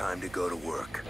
Time to go to work.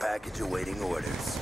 Package awaiting orders.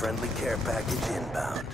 Friendly care package inbound.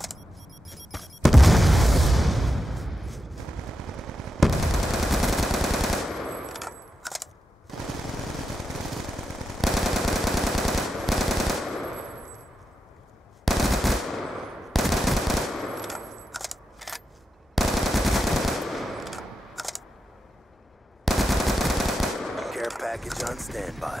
Care package on standby.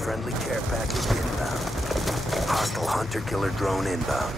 Friendly care package inbound. Hostile hunter-killer drone inbound.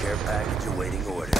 Care package awaiting orders.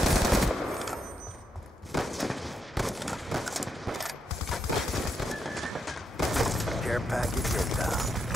Care package inbound.